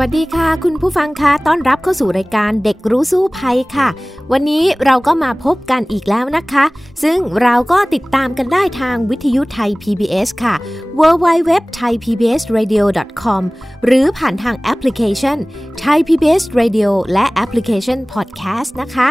สวัสดีค่ะ คุณผู้ฟังคะต้อนรับเข้าสู่รายการเด็กรู้สู้ภัยค่ะ วันนี้เราก็มาพบกันอีกแล้วนะคะ ซึ่งเราก็ติดตามกันได้ทางวิทยุไทย PBS ค่ะ www.thaipbsradio.com หรือผ่านทางแอปพลิเคชัน Thai PBS Radio และแอปพลิเคชัน Podcast นะคะ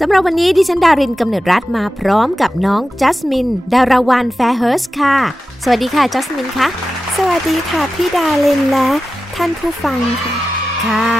สำหรับวันนี้ดิฉันดารินกำเนิดรัฐมาพร้อมกับน้องจัสมิน ดาราวันแฟร์เฮิร์สค่ะ สวัสดีค่ะจัสมินคะสวัสดีค่ะพี่ดารินและ ท่านผู้ฟังค่ะ ค่ะ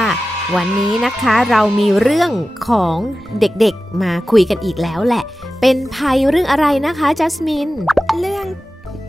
วันนี้นะคะเรามีเรื่องของเด็กๆมาคุยกันอีกแล้วแหละ เป็นภัยเรื่องอะไรนะคะจัสมิน เรื่อง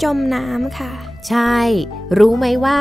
จมน้ำค่ะ ใช่ รู้ไหมว่า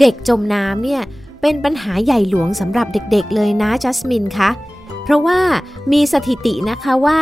เด็กจมน้ำเนี่ยเป็นปัญหาใหญ่หลวงสำหรับเด็กๆเลยนะจัสมินคะเพราะว่ามีสถิตินะคะว่า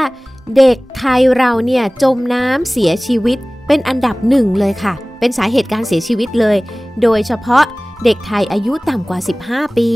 เด็กไทยเราเนี่ยจมน้ำเสียชีวิตเป็นอันดับหนึ่งเลยค่ะ เป็นสาเหตุการเสียชีวิตเลย โดยเฉพาะ เด็กไทยอายุต่ำกว่า 15 ปี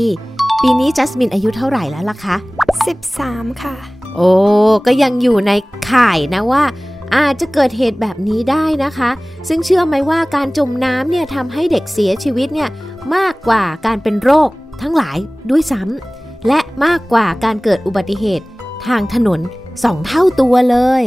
ปีนี้จัสมินอายุเท่าไหร่แล้วล่ะคะ 13 ค่ะ โอ้ก็ยังอยู่ในข่ายนะว่า อาจจะเกิดเหตุแบบนี้ได้นะคะ ซึ่งเชื่อไหมว่าการจมน้ำเนี่ยทำให้เด็กเสียชีวิตเนี่ยมากกว่าการเป็นโรคทั้งหลายด้วยซ้ำและมากกว่าการเกิดอุบัติเหตุทางถนนสองเท่าตัวเลย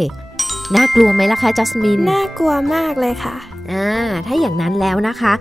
น่ากลัวไหมล่ะคะจัสมิน น่ากลัวมากเลยค่ะ อ่า ถ้าอย่างนั้นแล้วนะคะ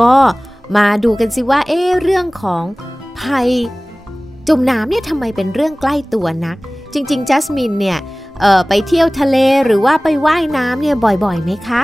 ก็ มาดูกันสิว่าเอ๊เรื่องของภัยจมน้ำเนี่ยทำไมเป็นเรื่องใกล้ตัวนัก จริงๆจัสมินเนี่ยไปเที่ยวทะเลหรือว่าไปไว่ายน้ำเนี่ยบ่อยๆไหมคะ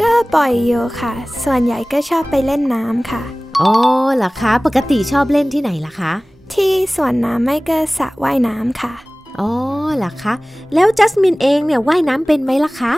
ก็บ่อยอยู่ค่ะ ส่วนใหญ่ก็ชอบไปเล่นน้ำค่ะอ๋อเหรอคะปกติชอบเล่นที่ไหนล่ะคะ ที่สวนน้ำไม่ก็สระว่ายน้ำค่ะอ๋อเหรอคะแล้วจัสมินเองเนี่ยว่ายน้ำเป็นไหมล่ะคะ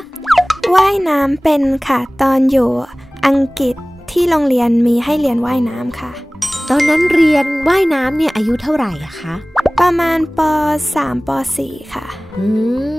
ว่ายน้ำเป็นค่ะ ตอนอยู่อังกฤษ ที่โรงเรียนมีให้เรียนว่ายน้ำค่ะ ตอนนั้นเรียนว่ายน้ำเนี่ยอายุเท่าไหร่อะคะ ประมาณป .3 ป .4 ค่ะ อื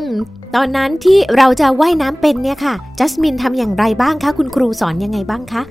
ม ตอนนั้นที่เราจะว่ายน้ำเป็นเนี่ยค่ะ จัสมินทำอย่างไรบ้างคะ คุณครูสอนยังไงบ้างคะ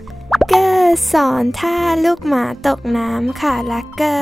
ก็สอนท่าลูกหมาตกน้ำค่ะ แล้วก็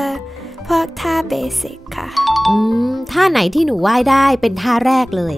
พวกท่าเบสิกค่ะ อืม ท่าไหนที่หนูว่ายได้เป็นท่าแรกเลย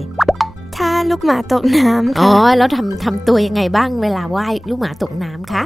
ท่าลูกหมาตกน้ำค่ะอ๋อแล้วทำทำตัวยังไงบ้างเวลาว่ายลูกหมาตกน้ำคะ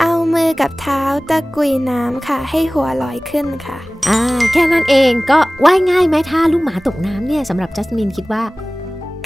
เอามือกับเท้าตะกุยน้ำค่ะ ให้หัวลอยขึ้นค่ะ อ่า แค่นั้นเองก็ว่ายง่ายไหมท่าลูกหมาตกน้ำเนี่ยสำหรับจัสมินคิดว่า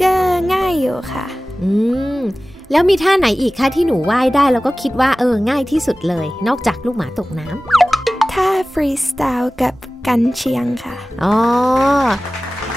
ก็ง่ายอยู่ค่ะ อืมแล้วมีท่าไหนอีกคะที่หนูว่ายได้แล้วก็คิดว่าเออง่ายที่สุดเลย นอกจากลูกหมาตกน้ำท่าฟรีสไตล์กับกันเชียงค่ะ อ๋อ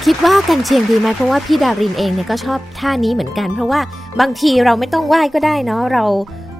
คิดว่ากันเชียงดีไหมเพราะว่าพี่ดารินเองเนี่ยก็ชอบท่านี้เหมือนกัน เพราะว่าบางทีเราไม่ต้องไหว้ก็ได้เนาะเรา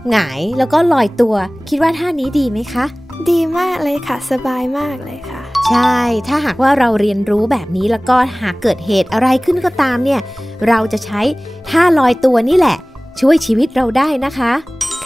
หงายแล้วก็ลอยตัว คิดว่าท่านี้ดีไหมคะ ดีมากเลยค่ะ สบายมากเลยค่ะ ใช่ ถ้าหากว่าเราเรียนรู้แบบนี้แล้วก็หากเกิดเหตุอะไรขึ้นก็ตามเนี่ย เราจะใช้ท่าลอยตัวนี่แหละ ช่วยชีวิตเราได้นะคะ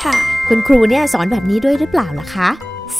ค่ะ คุณครูเนี่ยสอนแบบนี้ด้วยหรือเปล่าล่ะคะ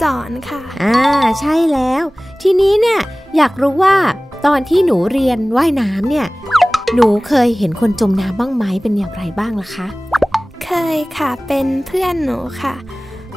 สอนค่ะ อ่า ใช่แล้ว ทีนี้เนี่ยอยากรู้ว่า ตอนที่หนูเรียนว่ายน้ำเนี่ย หนูเคยเห็นคนจมน้ำบ้างไหมเป็นอย่างไรบ้างล่ะคะ เคยค่ะ เป็นเพื่อนหนูค่ะ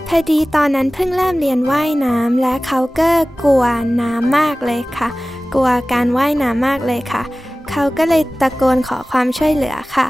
พอดีตอนนั้นเพิ่งเริ่มเรียนว่ายน้ำและเขาก็กลัวน้ำมากเลยค่ะ กลัวการว่ายน้ำมากเลยค่ะ เขาก็เลยตะโกนขอความช่วยเหลือค่ะ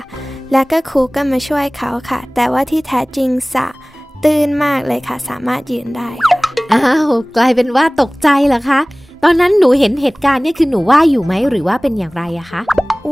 แล้วก็ครูก็มาช่วยเขาค่ะ แต่ว่าที่แท้จริงสะตื้นมากเลยค่ะ สามารถยืนได้ค่ะอ้าวกลายเป็นว่าตกใจเหรอคะ ตอนนั้นหนูเห็นเหตุการณ์นี่คือหนูว่าอยู่ไหมหรือว่าเป็นอย่างไรอะคะ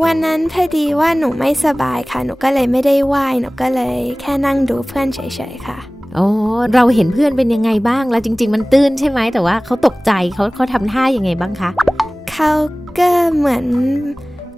วันนั้นพอดีว่าหนูไม่สบายค่ะ หนูก็เลยไม่ได้ว่ายหนูก็เลยแค่นั่งดูเพื่อนเฉยๆค่ะอ๋อเราเห็นเพื่อนเป็นยังไงบ้าง แล้วจริง ๆ มันตื้นใช่ไหมแต่ว่าเขาตกใจเขาเขาทำท่ายังไงบ้างคะเขาก็เหมือน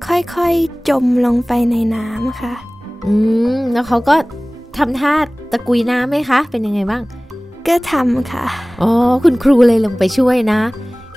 ค่อยๆจมลงไปในน้ำค่ะ อืมแล้วเขาก็ทำท่าตะกุยน้ำไหมคะ เป็นยังไงบ้าง ก็ทำค่ะ อ๋อ คุณครูเลยลงไปช่วยนะ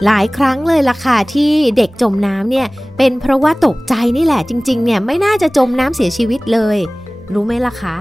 หลายครั้งเลยล่ะค่ะที่เด็กจมน้ำเนี่ยเป็นเพราะว่าตกใจนี่แหละจริงๆเนี่ยไม่น่าจะจมน้ำเสียชีวิตเลย รู้ไหมล่ะคะ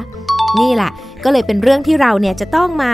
นี่แหละก็เลยเป็นเรื่องที่เราเนี่ยจะต้องมา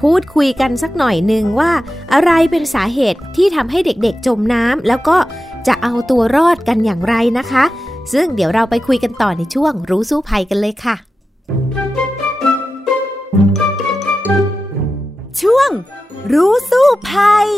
พูดคุยกันสักหน่อยหนึ่งว่า อะไรเป็นสาเหตุที่ทำให้เด็กๆจมน้ำแล้วก็จะเอาตัวรอดกันอย่างไรนะคะ ซึ่งเดี๋ยวเราไปคุยกันต่อในช่วงรู้สู้ภัยกันเลยค่ะ ช่วงรู้สู้ภัย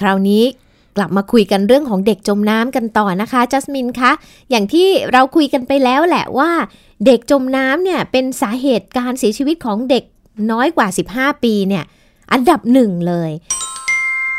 คราวนี้กลับมาคุยกันเรื่องของเด็กจมน้ำกันต่อนะคะจัสมินคะอย่างที่เราคุยกันไปแล้วแหละว่า เด็กจมน้ำเนี่ยเป็นสาเหตุการเสียชีวิตของเด็กน้อยกว่า 15 ปีเนี่ยอันดับหนึ่งเลย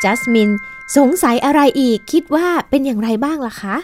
จัสมินสงสัยอะไรอีกคิดว่าเป็นอย่างไรบ้างล่ะคะ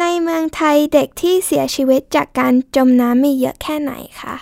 ในเมืองไทยเด็กที่เสียชีวิตจากการจมน้ำมีเยอะแค่ไหนคะ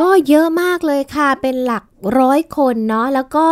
ก็เยอะมากเลยค่ะเป็นหลัก ร้อยคนเนาะแล้วก็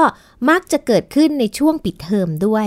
มักจะเกิดขึ้นในช่วงปิดเทอมด้วย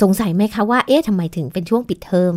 สงสัยไหมคะว่าเอ๊ะทำไมถึงเป็นช่วงปิดเทอม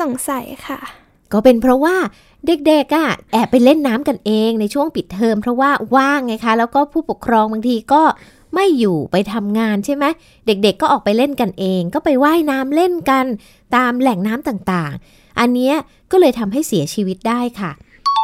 สงสัยค่ะ ก็เป็นเพราะว่าเด็กๆอะ่ะแอบไปเล่นน้ำกันเองในช่วงปิดเทอม เพราะว่าว่างไงคะ แล้วก็ผู้ปกครองบางทีก็ไม่อยู่ไปทำงานใช่ไหมเด็กๆก็ออกไปเล่นกันเอง ก็ไปว่ายน้ำเล่นกันตามแหล่งน้ำต่างๆ อันเนี้ยก็เลยทำให้เสียชีวิตได้ค่ะ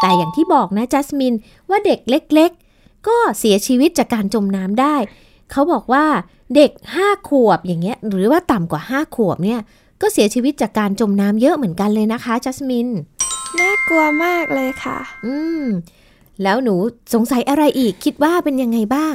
แต่อย่างที่บอกนะจัสมินว่าเด็กเล็กๆ ก็เสียชีวิตจากการจมน้ำได้ เขาบอกว่าเด็ก 5 ขวบอย่างเงี้ยหรือว่าต่ำกว่า 5 ขวบเนี่ยก็เสียชีวิตจากการจมน้ำเยอะเหมือนกันเลยนะคะจัสมินน่ากลัวมากเลยค่ะ อืม แล้วหนูสงสัยอะไรอีกคิดว่าเป็นยังไงบ้าง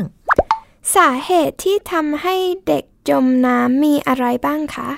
สาเหตุที่ทำให้เด็กจมน้ำมีอะไรบ้างคะ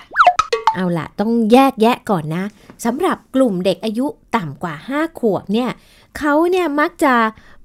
เอาล่ะต้องแยกแยะก่อนนะสำหรับกลุ่มเด็กอายุต่ำกว่า 5 ขวบเนี่ยเขาเนี่ยมักจะ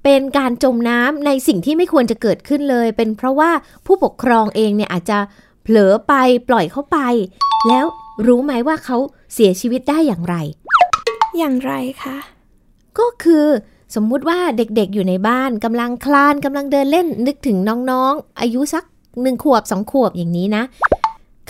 เป็นการจมน้ำในสิ่งที่ไม่ควรจะเกิดขึ้นเลย เป็นเพราะว่าผู้ปกครองเองเนี่ยอาจจะเผลอไปปล่อยเขาไป แล้วรู้ไหมว่าเขาเสียชีวิตได้อย่างไร อย่างไรคะ ก็คือสมมุติว่าเด็กๆอยู่ในบ้านกำลังคลานกำลังเดินเล่นนึกถึงน้องๆอายุสักหนึ่งขวบสองขวบอย่างนี้นะ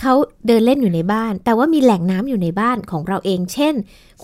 เขาเดินเล่นอยู่ในบ้าน แต่ว่ามีแหล่งน้ำอยู่ในบ้านของเราเอง เช่น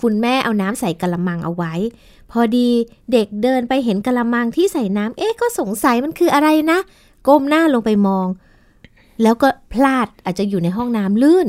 คุณแม่เอาน้ำใส่กระมังเอาไว้ พอดีเด็กเดินไปเห็นกระมังที่ใส่น้ำเอ๊ะก็สงสัยมันคืออะไรนะ ก้มหน้าลงไปมอง แล้วก็พลาดอาจจะอยู่ในห้องน้ำลื่น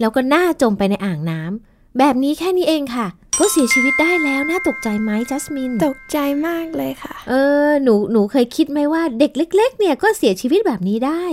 แล้วก็หน้าจมไปในอ่างน้ำแบบนี้แค่นี้เองค่ะ ก็เสียชีวิตได้แล้วน่าตกใจไหมจัสมิน ตกใจมากเลยค่ะ เออ หนูหนูเคยคิดไหมว่าเด็กเล็ก ๆ เนี่ยก็เสียชีวิตแบบนี้ได้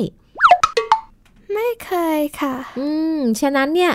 ไม่เคยค่ะ อืม ฉะนั้นเนี่ย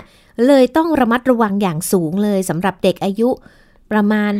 เลยต้องระมัดระวังอย่างสูงเลยสำหรับเด็กอายุประมาณ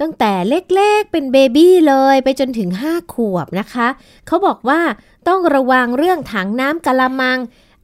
ตั้งแต่เล็กๆ เป็นเบบี้เลยไปจนถึง 5 ขวบนะคะ เขาบอกว่าต้องระวังเรื่องถังน้ำกะละมัง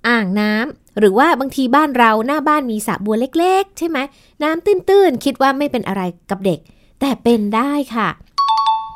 อ่างน้ำหรือว่าบางทีบ้านเราหน้าบ้านมีสระบัวเล็ก ๆ ใช่ไหม น้ำตื้นๆ คิดว่าไม่เป็นอะไรกับเด็ก แต่เป็นได้ค่ะ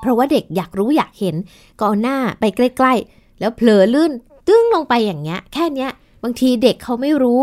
เพราะว่าเด็กอยากรู้อยากเห็นก็เอาหน้าไปใกล้ ๆ แล้วเผลอลื่น ตึ้งลงไปอย่างเงี้ย แค่เนี้ย บางทีเด็กเขาไม่รู้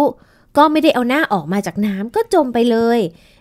ก็ไม่ได้เอาหน้าออกมาจากน้ำก็จมไปเลย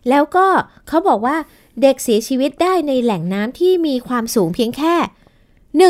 แล้วก็เขาบอกว่าเด็กเสียชีวิตได้ในแหล่งน้ำที่มีความสูงเพียงแค่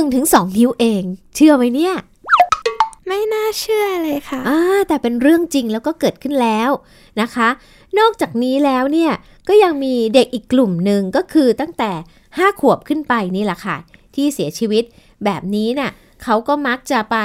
1-2ถึงนิ้วเอง เชื่อไหมเนี่ย ไม่น่าเชื่อเลยค่ะอ่าแต่เป็นเรื่องจริงแล้วก็เกิดขึ้นแล้วนะคะ นอกจากนี้แล้วเนี่ยก็ยังมีเด็กอีกกลุ่มหนึ่งก็คือตั้งแต่ 5 ขวบขึ้นไปนี่แหละค่ะ ที่เสียชีวิตแบบนี้น่ะเขาก็มักจะไป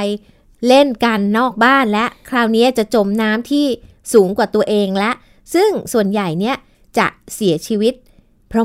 เล่นกันนอกบ้านและ คราวนี้จะจมน้ำที่สูงกว่าตัวเองและ ซึ่งส่วนใหญ่เนี่ยจะเสียชีวิต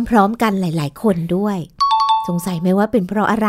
พร้อมๆกันหลาย ๆ คนด้วย สงสัยไหมว่าเป็นเพราะอะไร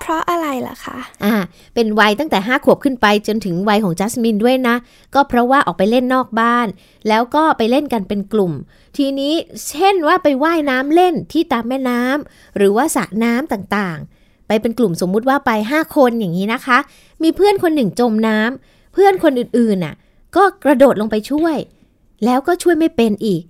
เพราะอะไรล่ะคะอ่าเป็นวัยตั้งแต่5ขวบขึ้นไปจนถึงวัยของจัสมินด้วยนะ ก็เพราะว่าออกไปเล่นนอกบ้าน แล้วก็ไปเล่นกันเป็นกลุ่ม ทีนี้เช่นว่าไปว่ายน้ำเล่นที่ตามแม่น้ำหรือว่าสระน้ำต่างๆ ไปเป็นกลุ่มสมมุติว่าไป 5 คนอย่างนี้นะคะ มีเพื่อนคนหนึ่งจมน้ำเพื่อนคนอื่นๆน่ะ ก็กระโดดลงไปช่วย แล้วก็ช่วยไม่เป็นอีก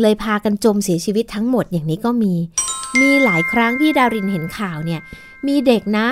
เลยพากันจมเสียชีวิตทั้งหมดอย่างนี้ก็มี มีหลายครั้งที่ดารินเห็นข่าวเนี่ย มีเด็กนะ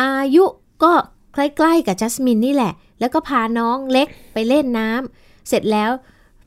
อายุก็ใกล้ๆกับจัสมินนี่แหละ แล้วก็พาน้องเล็กไปเล่นน้ำเสร็จแล้ว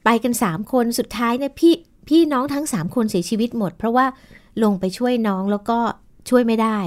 ไปกัน 3 คนสุดท้ายเนี่ยพี่พี่น้องทั้ง 3 คนเสียชีวิตหมด เพราะว่าลงไปช่วยน้องแล้วก็ช่วยไม่ได้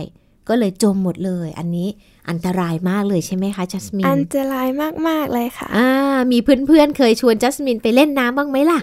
ก็เลยจมหมดเลย อันนี้ อันตรายมากเลยใช่ไหมคะจัสมิน อันตรายมาก ๆ เลยค่ะ อ่า มีเพื่อนๆ เคยชวนจัสมินไปเล่นน้ำบ้างไหมล่ะ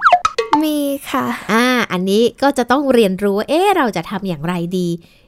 มีค่ะ อ่า อันนี้ก็จะต้องเรียนรู้ว่าเอ๊ะเราจะทำอย่างไรดี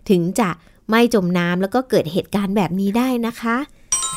ถึงจะไม่จมน้ำแล้วก็เกิดเหตุการณ์แบบนี้ได้นะคะ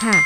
ค่ะ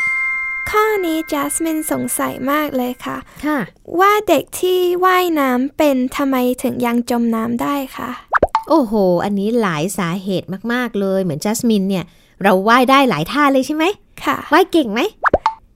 ข้อนี้จัสมินสงสัยมากเลยค่ะ ค่ะ ว่าเด็กที่ว่ายน้ำเป็นทำไมถึงยังจมน้ำได้คะโโอ้โห อันนี้หลายสาเหตุมากๆเลย เหมือนจัสมินเนี่ย เราว่ายได้หลายท่าเลยใช่ไหมค่ะว่ายเก่งไหม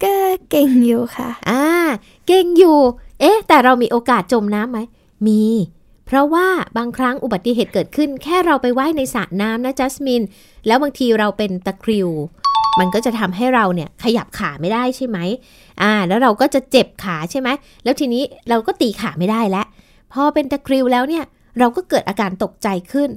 ก็เก่งอยู่ค่ะ อ่า เก่งอยู่ เอ๊ะ แต่เรามีโอกาสจมน้ำไหม มี เพราะว่าบางครั้งอุบัติเหตุเกิดขึ้น แค่เราไปว่ายในสระน้ำนะจัสมิน แล้วบางทีเราเป็นตะคริว มันก็จะทำให้เราเนี่ยขยับขาไม่ได้ใช่ไหม อ่า แล้วเราก็จะเจ็บขาใช่ไหม แล้วทีนี้เราก็ตีขาไม่ได้แล้วพอเป็นตะคริวแล้วเนี่ย เราก็เกิดอาการตกใจขึ้น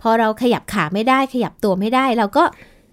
พอเราขยับขาไม่ได้ ขยับตัวไม่ได้ เราก็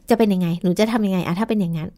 จะเป็นยังไง หนูจะทำยังไงอะถ้าเป็นอย่างนั้น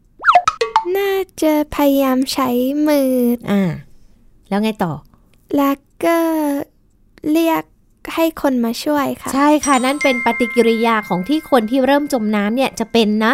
น่าจะพยายามใช้มือ อ่า แล้วไงต่อ แล้วก็เรียกให้คนมาช่วยค่ะ ใช่ค่ะ นั่นเป็นปฏิกิริยาของที่คนที่เริ่มจมน้ำเนี่ยจะเป็นนะ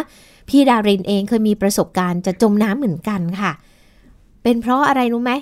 พี่ดารินเองเคยมีประสบการณ์จะจมน้ำเหมือนกันค่ะ เป็นเพราะอะไรรู้ไหม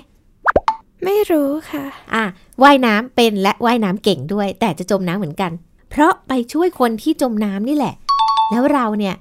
ไม่รู้ค่ะ อะว่ายน้ำเป็นและว่ายน้ำเก่งด้วย แต่จะจมน้ำเหมือนกัน เพราะไปช่วยคนที่จมน้ำนี่แหละ แล้วเราเนี่ย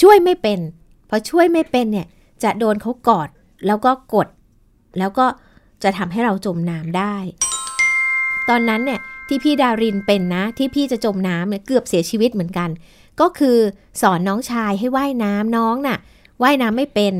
ช่วยไม่เป็นพอช่วยไม่เป็นเนี่ยจะโดนเขากอดแล้วก็กด แล้วก็จะทำให้เราจมน้ำได้ ตอนนั้นเนี่ยที่พี่ดารินเป็นนะ ที่พี่จะจมน้ำเนี่ยเกือบเสียชีวิตเหมือนกัน ก็คือสอนน้องชายให้ว่ายน้ำน้องน่ะว่ายน้ำไม่เป็น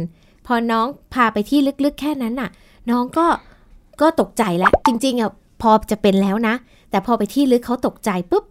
พอน้องพาไปที่ลึกๆ แค่นั้นน่ะ น้องก็ก็ตกใจแล้วจริงๆอะพอจะเป็นแล้วนะ แต่พอไปที่ลึกเขาตกใจปุ๊บ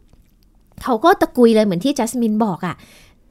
เขาก็ตะกุยเลยเหมือนที่จัสมินบอกอะ่ะ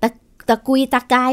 ตะตะกุยตะกาย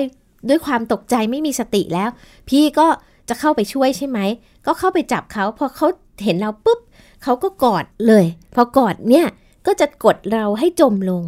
ด้วยความตกใจไม่มีสติแล้ว พี่ก็จะเข้าไปช่วยใช่ไหม ก็เข้าไปจับเขาพอเขาเห็นเราปุ๊บเขาก็กอดเลย พอกอดเนี่ยก็จะกดเราให้จมลง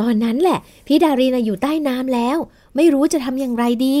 ตอนนั้นแหละ พี่ดารีนะอยู่ใต้น้ำแล้ว ไม่รู้จะทำอย่างไรดี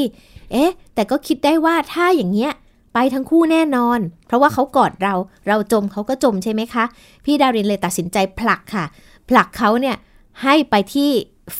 เอ๊ะ แต่ก็คิดได้ว่าถ้าอย่างเงี้ยไปทั้งคู่แน่นอน เพราะว่าเขากอดเรา เราจมเขาก็จมใช่ไหมคะ พี่ดารินเลยตัดสินใจผลักค่ะ ผลักเขาเนี่ยให้ไปที่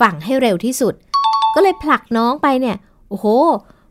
ฝั่งให้เร็วที่สุด ก็เลยผลักน้องไปเนี่ยโอ้โห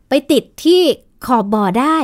ไปติดที่ขอบบ่อได้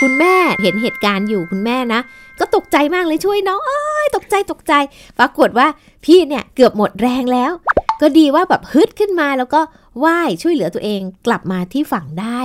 คุณแม่เห็นเหตุการณ์อยู่คุณแม่นะ ก็ตกใจมากเลยช่วยน้องเอ้ยตกใจตกใจ ปรากฏว่าพี่เนี่ยเกือบหมดแรงแล้ว ก็ดีว่าแบบฮึดขึ้นมาแล้วก็ว่ายช่วยเหลือตัวเองกลับมาที่ฝั่งได้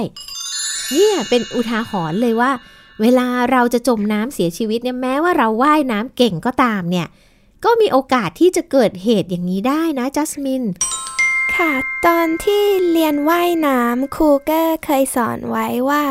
เนี่ยเป็นอุทาหรณ์เลยว่า เวลาเราจะจมน้ำเสียชีวิตเนี่ยแม้ว่าเราว่ายน้ำเก่งก็ตามเนี่ย ก็มีโอกาสที่จะเกิดเหตุอย่างนี้ได้นะจัสมิน ค่ะ ตอนที่เรียนว่ายน้ำครูก็เคยสอนไว้ว่า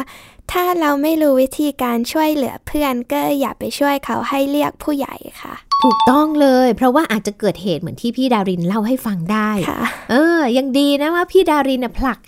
ถ้าเราไม่รู้วิธีการช่วยเหลือเพื่อนก็อย่าไปช่วยเขาให้เรียกผู้ใหญ่ค่ะ ถูกต้องเลย เพราะว่าอาจจะเกิดเหตุเหมือนที่พี่ดารินเล่าให้ฟังได้ค่ะเออ ยังดีนะว่าพี่ดารินน่ะผลัก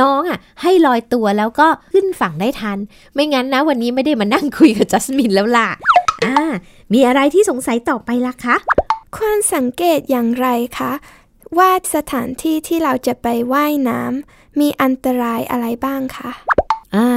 น้องอะให้ลอยตัวแล้วก็ขึ้นฝั่งได้ทัน ไม่งั้นนะวันนี้ไม่ได้มานั่งคุยกับจัสมินแล้วล่ะ อ่า มีอะไรที่สงสัยต่อไปล่ะคะ ควรสังเกตอย่างไรคะ ว่าสถานที่ที่เราจะไปว่ายน้ำมีอันตรายอะไรบ้างคะ อ่า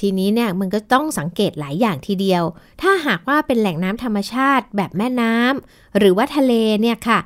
ทีนี้เนี่ยมันก็ต้องสังเกตหลายอย่างทีเดียว ถ้าหากว่าเป็นแหล่งน้ำธรรมชาติแบบแม่น้ำหรือว่าทะเลเนี่ยค่ะ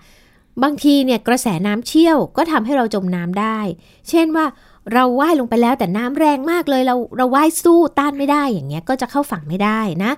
บางทีเนี่ยกระแสน้ำเชี่ยวก็ทำให้เราจมน้ำได้ เช่นว่า เราว่ายลงไปแล้วแต่น้ำแรงมากเลยเราเราว่ายสู้ต้านไม่ได้อย่างเงี้ยก็จะเข้าฝั่งไม่ได้นะ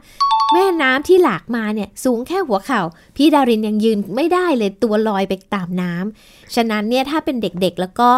แม่น้ำที่หลากมาเนี่ยสูงแค่หัวเข่าพี่ดารินยังยืนไม่ได้เลยตัวลอยไปตามน้ำฉะนั้นเนี่ยถ้าเป็นเด็กๆ แล้วก็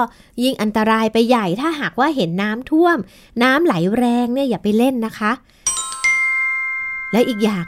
ยิ่งอันตรายไปใหญ่ถ้าหากว่าเห็นน้ำท่วม น้ำไหลแรงเนี่ยอย่าไปเล่นนะคะ และอีกอย่าง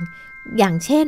อย่างเช่น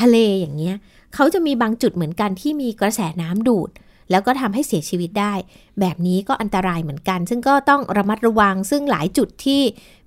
ทะเลอย่างเงี้ยเขาจะมีบางจุดเหมือนกันที่มีกระแสน้ำดูด แล้วก็ทำให้เสียชีวิตได้ แบบนี้ก็อันตรายเหมือนกัน ซึ่งก็ต้องระมัดระวัง ซึ่งหลายจุดที่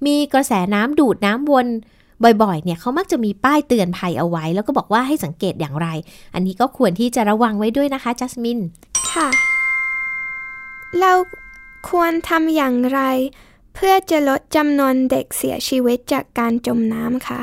มีกระแสน้ำดูดน้ำวนบ่อยๆ เนี่ยเขามักจะมีป้ายเตือนภัยเอาไว้ แล้วก็บอกว่าให้สังเกตอย่างไร อันนี้ก็ควรที่จะระวังไว้ด้วยนะคะจัสมิน ค่ะ เราควรทำอย่างไร เพื่อจะลดจำนวนเด็กเสียชีวิตจากการจมน้ำคะ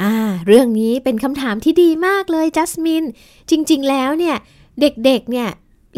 อ่า เรื่องนี้เป็นคำถามที่ดีมากเลยจัสมิน จริงๆ แล้วเนี่ย เด็กๆ เนี่ย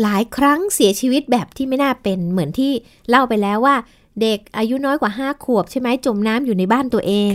หลายครั้งเสียชีวิตแบบที่ไม่น่าเป็นเหมือนที่เล่าไปแล้วว่า เด็กอายุน้อยกว่า5ขวบใช่ไหมจมน้ำอยู่ในบ้านตัวเอง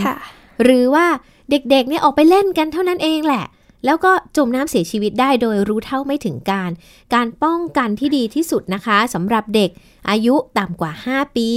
หรือว่าเด็กๆเนี่ยออกไปเล่นกันเท่านั้นเองแหละ แล้วก็จมน้ำเสียชีวิตได้โดยรู้เท่าไม่ถึงการ การป้องกันที่ดีที่สุดนะคะสำหรับเด็กอายุต่ำกว่า 5 ปี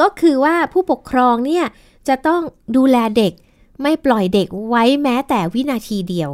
ก็คือว่าผู้ปกครองเนี่ยจะต้องดูแลเด็กไม่ปล่อยเด็กไว้แม้แต่วินาทีเดียว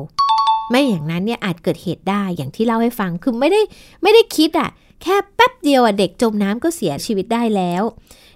ไม่อย่างนั้นเนี่ยอาจเกิดเหตุได้อย่างที่เล่าให้ฟังคือไม่ได้ไม่ได้คิดอะ่ะแค่แป๊บเดียวอะเด็กจมน้ำก็เสียชีวิตได้แล้ว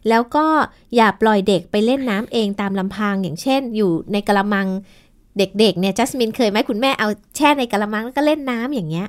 แล้วก็อย่าปล่อยเด็กไปเล่นน้ำเองตามลำพังอย่างเช่น อยู่ในกระมังเด็กๆเนี่ยจัสมินเคยไหมคุณแม่เอาแช่ในกระมังแล้วก็เล่นน้ำอย่างเงี้ย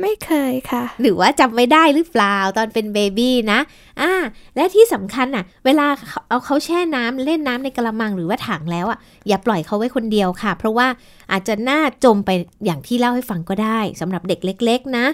ไม่เคยค่ะ หรือว่าจำไม่ได้หรือเปล่าตอนเป็นเบบี้นะอ่าและที่สำคัญอะ เวลาเอาเขาแช่น้ำเล่นน้ำในกระมังหรือว่าถังแล้วอะอย่าปล่อยเขาไว้คนเดียวค่ะ เพราะว่าอาจจะน่าจมไปอย่างที่เล่าให้ฟังก็ได้สำหรับเด็กเล็ก ๆ นะ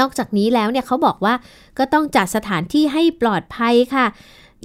นอกจากนี้แล้วเนี่ยเขาบอกว่าก็ต้องจัดสถานที่ให้ปลอดภัยค่ะ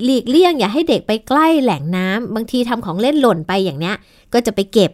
หลีกเลี่ยงอย่าให้เด็กไปใกล้แหล่งน้ำบางทีทำของเล่นหล่นไปอย่างเนี้ย ก็จะไปเก็บ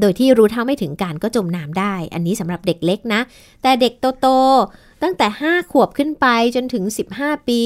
โดยที่รู้เท่าไม่ถึงการก็จมน้ำได้ อันนี้สำหรับเด็กเล็กนะ แต่เด็กโตๆตั้งแต่ 5 ขวบขึ้นไปจนถึง 15 ปี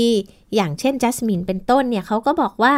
อย่างเช่นจัสมินเป็นต้นเนี่ยเขาก็บอกว่า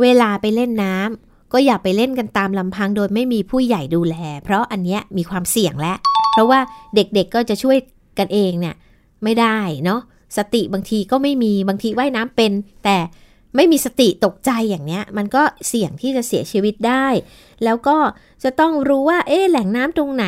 เวลาไปเล่นน้ำก็อย่าไปเล่นกันตามลำพังโดยไม่มีผู้ใหญ่ดูแล เพราะอันเนี้ยมีความเสี่ยงแล้วเพราะว่าเด็กๆก็จะช่วยกันเองเนี่ยไม่ได้เนาะสติบางทีก็ไม่มีบางทีว่ายน้ำเป็น แต่ ไม่มีสติตกใจอย่างเนี้ย มันก็เสี่ยงที่จะเสียชีวิตได้ แล้วก็จะต้องรู้ว่า เอ๊ะแหล่งน้ำตรงไหน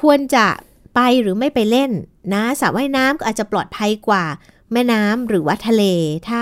ควรจะไปหรือไม่ไปเล่นนะสระว่ายน้ำก็อาจจะปลอดภัยกว่า แม่น้ำหรือว่าทะเลถ้า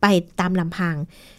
ไปตามลำพัง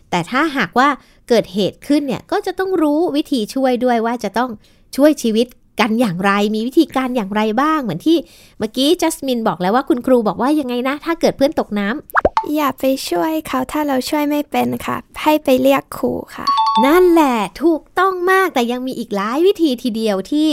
แต่ถ้าหากว่าเกิดเหตุขึ้นเนี่ยก็จะต้องรู้วิธีช่วยด้วยว่าจะต้องช่วยชีวิตกันอย่างไร มีวิธีการอย่างไรบ้าง เหมือนที่เมื่อกี้จัสมินบอกแล้วว่าคุณครูบอกว่ายังไงนะ ถ้าเกิดเพื่อนตกน้ำ อย่าไปช่วยเขาถ้าเราช่วยไม่เป็นค่ะ ให้ไปเรียกครูค่ะ นั่นแหละถูกต้องมากแต่ยังมีอีกหลายวิธีทีเดียวที่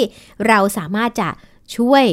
เราสามารถจะช่วย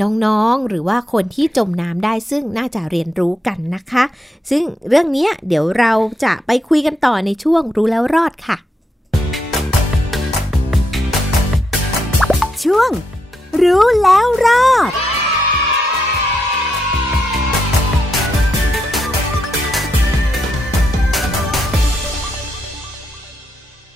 น้องๆ หรือว่าคนที่จมน้ำได้ซึ่งน่าจะเรียนรู้กันนะคะ ซึ่งเรื่องนี้เดี๋ยวเราจะไปคุยกันต่อในช่วงรู้แล้วรอดค่ะ ช่วง รู้แล้วรอด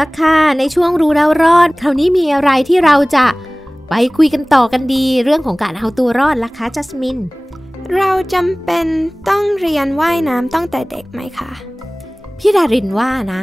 ละค่ะ ในช่วงรู้แล้วรอด คราวนี้มีอะไรที่เราจะไปคุยกันต่อกันดี เรื่องของการเอาตัวรอดล่ะคะจัสมิน เราจำเป็นต้องเรียนว่ายน้ำตั้งแต่เด็กไหมคะ พี่ดารินว่านะ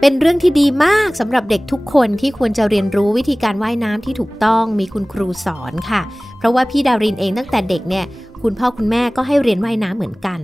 เป็นเรื่องที่ดีมากสำหรับเด็กทุกคนที่ควรจะเรียนรู้วิธีการว่ายน้ำที่ถูกต้องมีคุณครูสอนค่ะ เพราะว่าพี่ดารินเองตั้งแต่เด็กเนี่ย คุณพ่อคุณแม่ก็ให้เรียนว่ายน้ำเหมือนกัน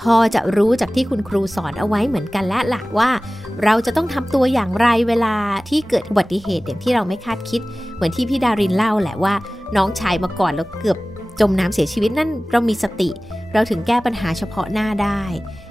พอจะรู้จากที่คุณครูสอนเอาไว้เหมือนกันและหลักว่า เราจะต้องทำตัวอย่างไรเวลาที่เกิดอุบัติเหตุอย่างที่เราไม่คาดคิด เหมือนที่พี่ดารินเล่าแหละว่า น้องชายมาก่อนแล้วเกือบจมน้ำเสียชีวิตนั่นเรามีสติ เราถึงแก้ปัญหาเฉพาะหน้าได้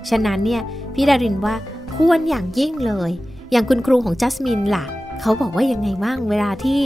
ฉะนั้นเนี่ยพี่ดารินว่าควรอย่างยิ่งเลย อย่างคุณครูของจัสมินล่ะ เขาบอกว่ายังไงบ้างเวลาที่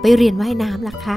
ไปเรียนว่ายน้ำล่ะคะ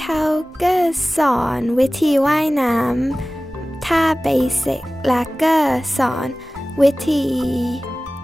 เขาก็สอนวิธีว่ายน้ำ ท่าเบสิกแล้วก็สอนวิธี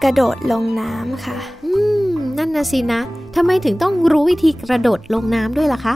กระโดดลงน้ำค่ะ อืม นั่นนะสินะทำไมถึงต้องรู้วิธีกระโดดลงน้ำด้วยล่ะคะ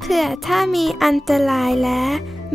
เพื่อถ้ามีอันตรายและ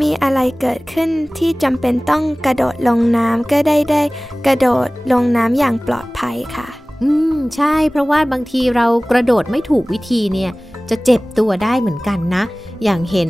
มีอะไรเกิดขึ้นที่จำเป็นต้องกระโดดลงน้ำก็ได้ได้กระโดดลงน้ำอย่างปลอดภัยค่ะ อืม ใช่เพราะว่าบางทีเรากระโดดไม่ถูกวิธีเนี่ย จะเจ็บตัวได้เหมือนกันนะ อย่างเห็น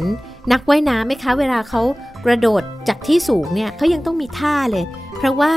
นักว่ายน้ำไหมคะ เวลาเขา กระโดดจากที่สูงเนี่ยเขายังต้องมีท่าเลย เพราะว่า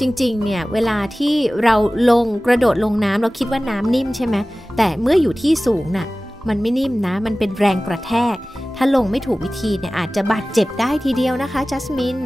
จริงๆ เนี่ยเวลาที่เราลงกระโดดลงน้ำเราคิดว่าน้ำนิ่มใช่ไหมแต่เมื่ออยู่ที่สูงน่ะมันไม่นิ่มนะ มันเป็นแรงกระแทก ถ้าลงไม่ถูกวิธีเนี่ยอาจจะบาดเจ็บได้ทีเดียวนะคะจัสมิน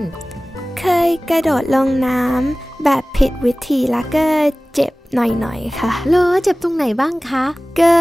เคยกระโดดลงน้ำแบบผิดวิธีแล้วก็เจ็บหน่อยๆค่ะ เลอเจ็บตรงไหนบ้างคะก็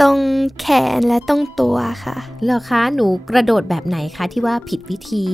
ตรงแขนและตรงตัวค่ะ เหรอคะ หนูกระโดดแบบไหนคะที่ว่าผิดวิธี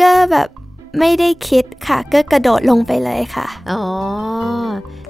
ก็แบบไม่ได้คิดค่ะ ก็กระโดดลงไปเลยค่ะ อ๋อ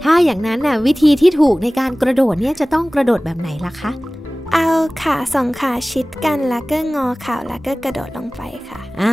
ถ้าอย่างนั้นน่ะวิธีที่ถูกในการกระโดดเนี่ยจะต้องกระโดดแบบไหนล่ะคะ เอาขาสองขาชิดกันแล้วก็งอเข่าแล้วก็กระโดดลงไปค่ะอ่า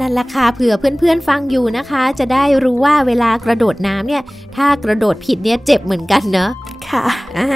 นั่นละค่ะเผื่อเพื่อนๆฟังอยู่นะคะ จะได้รู้ว่าเวลากระโดดน้ำเนี่ย ถ้ากระโดดผิดเนี่ยเจ็บเหมือนกันเนอะค่ะอ่า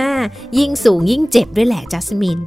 ยิ่งสูงยิ่งเจ็บด้วยแหละจัสมิน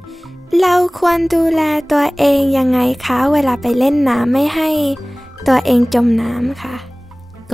เราควรดูแลตัวเองยังไงคะเวลาไปเล่นน้ำไม่ให้ตัวเองจมน้ำค่ะ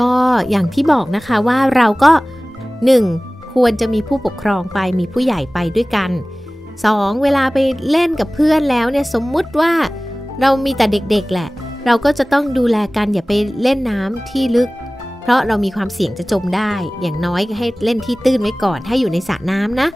ก็อย่างที่บอกนะคะว่าเราก็ 1. ควรจะมีผู้ปกครองไปมีผู้ใหญ่ไปด้วยกัน 2. เวลาไปเล่นกับเพื่อนแล้วเนี่ยสมมุติว่าเรามีแต่เด็กๆแหละ เราก็จะต้องดูแลกันอย่าไปเล่นน้ำที่ลึก เพราะเรามีความเสี่ยงจะจมได้ อย่างน้อยให้เล่นที่ตื้นไว้ก่อน ถ้าอยู่ในสระน้ำนะ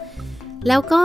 แล้วก็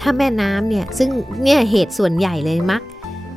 ถ้าแม่น้ำเนี่ยซึ่งเนี่ยเหตุส่วนใหญ่เลยมัก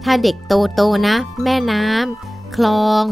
ถ้าเด็กโตโตนะ แม่น้ำคลอง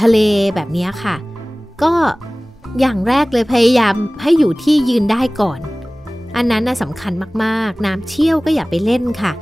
ทะเลแบบนี้ค่ะ ก็อย่างแรกเลยพยายามให้อยู่ที่ยืนได้ก่อน อันนั้นน่ะสำคัญมากๆ น้ำเชี่ยวก็อย่าไปเล่นค่ะ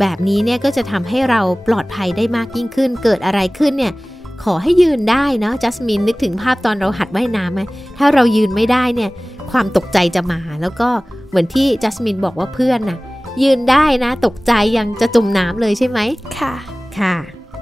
แบบนี้เนี่ยก็จะทำให้เราปลอดภัยได้มากยิ่งขึ้น เกิดอะไรขึ้นเนี่ยขอให้ยืนได้เนาะจัสมินนึกถึงภาพตอนเราหัดว่ายน้ำไหมถ้าเรายืนไม่ได้เนี่ยความตกใจจะมาแล้วก็เหมือนที่จัสมินบอกว่าเพื่อนนะยืนได้นะตกใจยังจะจมน้ำเลยใช่ไหมค่ะค่ะ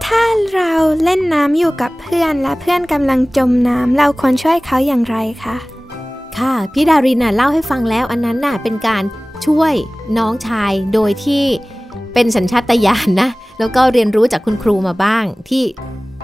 ถ้าเราเล่นน้ำอยู่กับเพื่อนและเพื่อนกำลังจมน้ำเราควรช่วยเขาอย่างไรคะ ค่ะพี่ดารินน่ะเล่าให้ฟังแล้วอันนั้นน่ะเป็นการช่วยน้องชายโดยที่เป็นสัญชาตญาณนะแล้วก็เรียนรู้จากคุณครูมาบ้าง ที่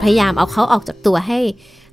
พยายามเอาเขาออกจากตัวให้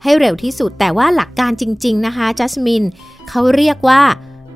ให้เร็วที่สุด แต่ว่าหลักการจริง ๆนะคะจัสมินเขาเรียกว่า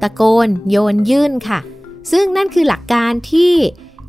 ตะโกน โยนยื่นค่ะ ซึ่งนั่นคือหลักการที่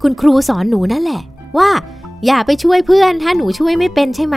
คุณครูสอนหนูนั่นแหละว่า อย่าไปช่วยเพื่อน ถ้าหนูช่วยไม่เป็นใช่ไหม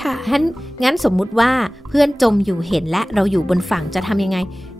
ค่ะงั้นงั้นสมมุติว่าเพื่อนจมอยู่เห็นและเราอยู่บนฝั่งจะทำยังไง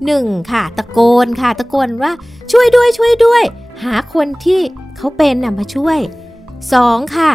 1. ค่ะ ตะโกนค่ะ ตะโกนว่าช่วยด้วยช่วยด้วย หาคนที่เขาเป็นน่ะมาช่วย 2. ค่ะ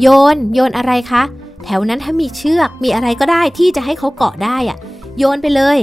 โยนโยนอะไรคะแถวนั้นถ้ามีเชือกมีอะไรก็ได้ที่จะให้เขาเกาะได้อะโยนไปเลย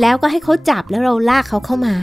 แล้วก็ให้เขาจับแล้วเราลากเขาเข้ามา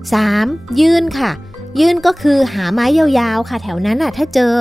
3. ยื่นค่ะ ยื่นก็คือหาไม้ยาวๆค่ะ แถวนั้นน่ะ ถ้าเจอ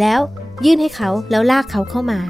แล้วยื่นให้เขาแล้วลากเขาเข้ามา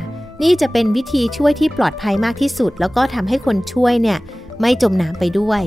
นี่จะเป็นวิธีช่วยที่ปลอดภัยมากที่สุด แล้วก็ทำให้คนช่วยเนี่ยไม่จมน้ำไปด้วย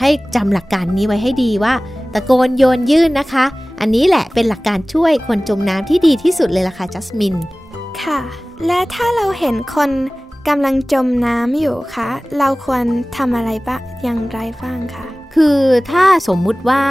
ให้จำหลักการนี้ไว้ให้ดีว่า ตะโกนโยนยื่นนะคะ อันนี้แหละเป็นหลักการช่วยคนจมน้ำที่ดีที่สุดเลยล่ะค่ะจัสมินค่ะ และถ้าเราเห็นคนกำลังจมน้ำอยู่คะเราควรทำอะไรบ้างอย่างไรบ้างคะคือถ้าสมมุติว่า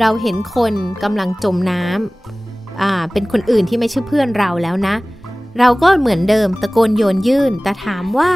เราเห็นคนกำลังจมน้ำอ่า เป็นคนอื่นที่ไม่ใช่เพื่อนเราแล้วนะ เราก็เหมือนเดิมตะโกนโยนยื่น แต่ถามว่า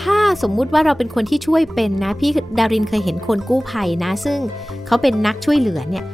ถ้าสมมุติว่าเราเป็นคนที่ช่วยเป็นนะ พี่ดารินเคยเห็นคนกู้ภัยนะ ซึ่งเขาเป็นนักช่วยเหลือเนี่ย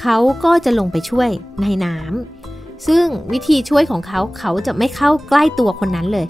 เขาก็จะลงไปช่วยในน้ำซึ่งวิธีช่วยของเขาเขาจะไม่เข้าใกล้ตัวคนนั้นเลย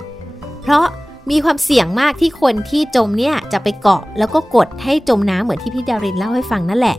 เพราะมีความเสี่ยงมากที่คนที่จมเนี่ยจะไปเกาะแล้วก็กดให้จมน้ำเหมือนที่พี่ดารินเล่าให้ฟังนั่นแหละ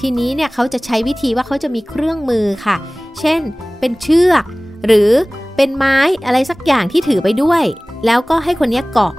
ทีนี้เนี่ยเขาจะใช้วิธีว่าเขาจะมีเครื่องมือค่ะ เช่น เป็นเชือก หรือเป็นไม้อะไรสักอย่างที่ถือไปด้วย แล้วก็ให้คนเนี้ยเกาะ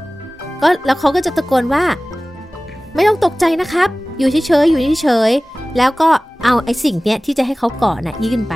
ก็แล้วเขาก็จะตะโกนว่า ไม่ต้องตกใจนะครับ อยู่เฉยๆอยู่เฉยๆแล้วก็เอาไอ้สิ่งเนี้ยที่จะให้เขาเกาะน่ะยื่นไป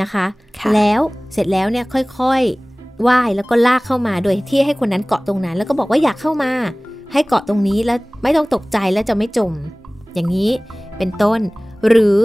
นะคะค่ะแล้วเสร็จแล้วเนี่ยค่อยๆว่ายแล้วก็ลากเข้ามาโดยที่ให้คนนั้นเกาะตรงนั้น แล้วก็บอกว่าอยากเข้ามา ให้เกาะตรงนี้แล้วไม่ต้องตกใจแล้วจะไม่จม อย่างนี้เป็นต้น หรือ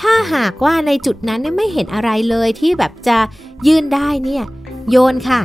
ถ้าหากว่าในจุดนั้นไม่เห็นอะไรเลยที่แบบจะยื่นได้เนี่ยโยนค่ะ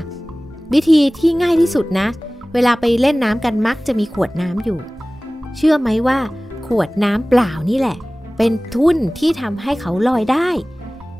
วิธีที่ง่ายที่สุดนะ เวลาไปเล่นน้ำกันมักจะมีขวดน้ำอยู่ เชื่อไหมว่า ขวดน้ำเปล่านี่แหละ เป็นทุ่นที่ทำให้เขาลอยได้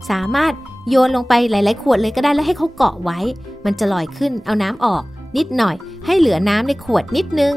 สามารถโยนลงไปหลาย ๆ ขวดเลยก็ได้แล้วให้เขาเกาะไว้ มันจะลอยขึ้นเอาน้ำออก นิดหน่อย ให้เหลือน้ำในขวดนิดนึง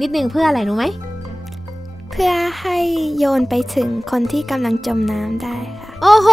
นิดนึงเพื่ออะไรรู้ไหม เพื่อให้โยนไปถึงคนที่กำลังจมน้ำได้ค่ะ โอ้โห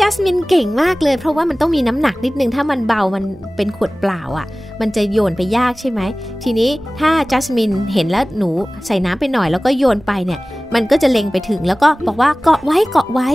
จัสมินเก่งมากเลย เพราะว่ามันต้องมีน้ำหนักนิดนึง ถ้ามันเบามันเป็นขวดเปล่าอะ่ะ มันจะโยนไปยากใช่ไหม ทีนี้ถ้าจัสมินเห็นแล้วหนูใส่น้ำไปหน่อยแล้วก็โยนไปเนี่ย มันก็จะเล็งไปถึงแล้วก็บอกว่าเกาะไว้เกาะไว้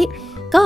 ก็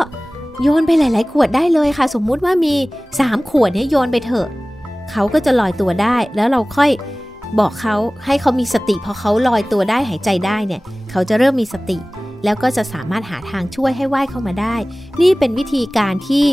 โยนไปหลาย ๆ ขวดได้เลยค่ะ สมมุติว่ามี 3 ขวดเนี่ยโยนไปเถอะเขาก็จะลอยตัวได้แล้วเราค่อยบอกเขาให้เขามีสติพอเขาลอยตัวได้หายใจได้เนี่ย เขาจะเริ่มมีสติ แล้วก็จะสามารถหาทางช่วยให้ว่ายเข้ามาได้ นี่เป็นวิธีการที่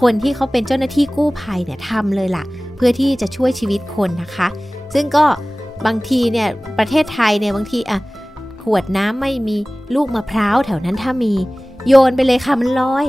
คนที่เขาเป็นเจ้าหน้าที่กู้ภัยเนี่ยทำเลยล่ะ เพื่อที่จะช่วยชีวิตคนนะคะ ซึ่งก็บางทีเนี่ยประเทศไทยเนี่ยบางทีอะขวดน้ำไม่มีลูกมะพร้าวแถวนั้นถ้ามีโยนไปเลยค่ะมันลอย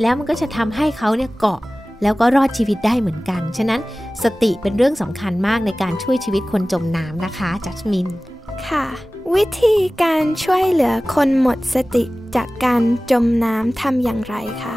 แล้วมันก็จะทำให้เขาเนี่ยเกาะแล้วก็รอดชีวิตได้เหมือนกัน ฉะนั้นสติเป็นเรื่องสำคัญมากในการช่วยชีวิตคนจมน้ำนะคะ จัสมิน ค่ะ วิธีการช่วยเหลือคนหมดสติจากการจมน้ำทำอย่างไรคะ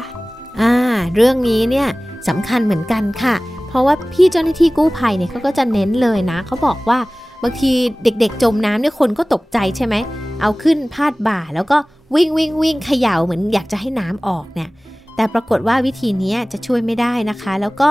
อ่า เรื่องนี้เนี่ยสำคัญเหมือนกันค่ะ เพราะว่าพี่เจ้าหน้าที่กู้ภัยเนี่ยเขาก็จะเน้นเลยนะเขาบอกว่าบางทีเด็กๆ จมน้ำเนี่ยคนก็ตกใจใช่ไหม เอาขึ้นพาดบ่าแล้วก็วิ่งวิ่งวิ่งเขย่าเหมือนอยากจะให้น้ำออกเนี่ย แต่ปรากฏว่าวิธีนี้จะช่วยไม่ได้นะคะ แล้วก็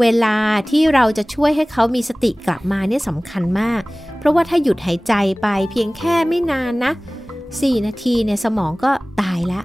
เวลาที่เราจะช่วยให้เขามีสติกลับมาเนี่ยสำคัญมาก เพราะว่าถ้าหยุดหายใจไปเพียงแค่ไม่นานนะ 4 นาทีเนี่ยสมองก็ตายล้ว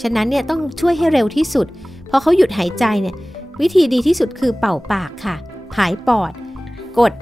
ฉะนั้นเนี่ยต้องช่วยให้เร็วที่สุด พอเขาหยุดหายใจเนี่ยวิธีดีที่สุดคือเป่าปากค่ะผายปอด กด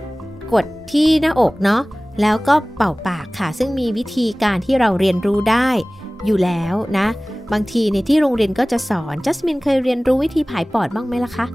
กดที่หน้าอกเนาะ แล้วก็เป่าปากค่ะ ซึ่งมีวิธีการที่เราเรียนรู้ได้อยู่แล้วนะ บางทีในที่โรงเรียนก็จะสอน จัสมินเคยเรียนรู้วิธีผายปอดบ้างไหมล่ะคะ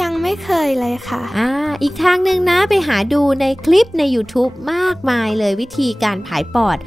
ยังไม่เคยเลยค่ะอ่าอีกทางหนึ่งนะไปหาดูในคลิปใน YouTube มากมายเลยวิธีการผายปอด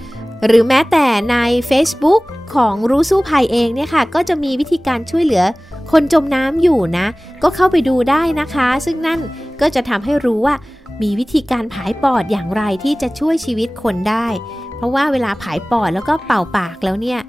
หรือแม้แต่ใน Facebook ของรู้สู้ภัยเองเนี่ยค่ะ ก็จะมีวิธีการช่วยเหลือคนจมน้ำอยู่นะ ก็เข้าไปดูได้นะคะ ซึ่งนั่นก็จะทำให้รู้ว่ามีวิธีการผายปอดอย่างไรที่จะช่วยชีวิตคนได้ เพราะว่าเวลาผายปอดแล้วก็เป่าปากแล้วเนี่ย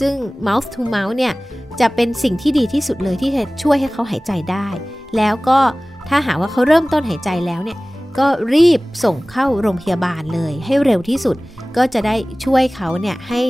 ซึ่ง mouth to mouth เนี่ยจะเป็นสิ่งที่ดีที่สุดเลยที่จะช่วยให้เขาหายใจได้ แล้วก็ถ้าหากว่าเขาเริ่มต้นหายใจแล้วเนี่ยก็รีบส่งเข้าโรงพยาบาลเลย ให้เร็วที่สุด ก็จะได้ช่วยเขาเนี่ยให้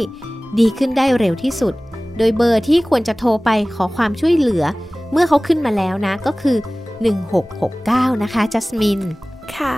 ดีขึ้นได้เร็วที่สุด โดยเบอร์ที่ควรจะโทรไปขอความช่วยเหลือ เมื่อเขาขึ้นมาแล้วนะก็คือ 1669 นะคะจัสมินค่ะ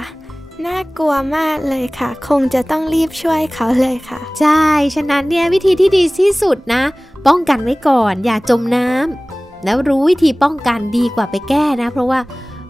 น่ากลัวมากเลยค่ะ คงจะต้องรีบช่วยเขาเลยค่ะ ใช่ ฉะนั้นเนี่ยวิธีที่ดีที่สุดนะ ป้องกันไว้ก่อน อย่าจมน้ำแล้วรู้วิธีป้องกันดีกว่าไปแก้นะ เพราะว่า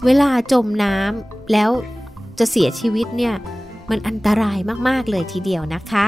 เวลาจมน้ำแล้วจะเสียชีวิตเนี่ยมันอันตรายมากๆเลยทีเดียวนะคะ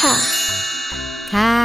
ค่ะ ค่ะ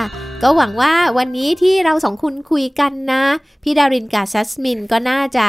ก็หวังว่าวันนี้ที่เราสองคุณคุยกันนะ พี่ดารินกับซัสมินก็น่าจะ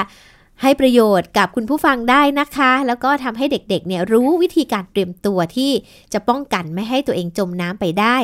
ให้ประโยชน์กับคุณผู้ฟังได้นะคะ แล้วก็ทำให้เด็กๆเนี่ยรู้วิธีการเตรียมตัวที่จะป้องกันไม่ให้ตัวเองจมน้ำไปได้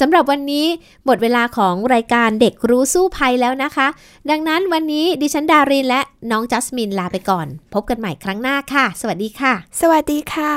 สำหรับวันนี้หมดเวลาของรายการเด็กรู้สู้ภัยแล้วนะคะ ดังนั้นวันนี้ดิฉันดารินและน้องจัสมินลาไปก่อน พบกันใหม่ครั้งหน้าค่ะ สวัสดีค่ะ สวัสดีค่ะ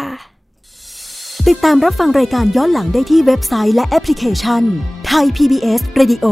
ติดตามรับฟังรายการย้อนหลังได้ที่เว็บไซต์และแอปพลิเคชันไทย PBS Radio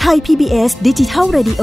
ไทย PBS ดิจิทัล Radio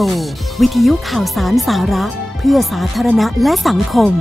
วิทยุข่าวสารสาระเพื่อสาธารณะและสังคม